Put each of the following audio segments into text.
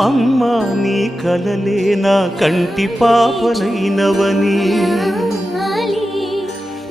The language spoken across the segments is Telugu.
అమ్మా నీ కలలే నా కంటి పాపనైనవని.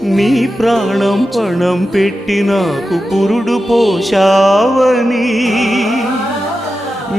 నీ ప్రాణం పణం పెట్టి నాకు పురుడు పోషావని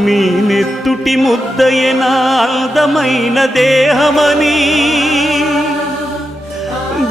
నీ నెత్తుటి ముద్దయే నా అందమైన దేహమని.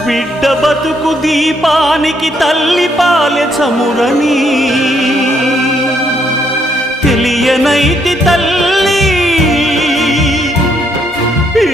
బిడ్డ బతుకు దీపానికి తల్లి పాలె చమురని.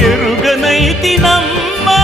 ఎరుగనైతి నమ్మా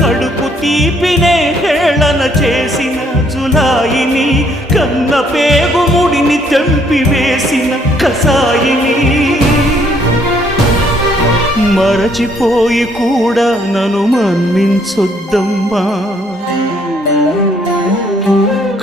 కడుపు తీపినే హేళన చేసిన జులాయిని కన్న పేగు ముడిని కసాయిని. మరచిపోయి కూడా నన్ను మన్నించొద్దమ్మా.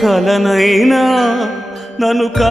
కలనైనా నన్ను క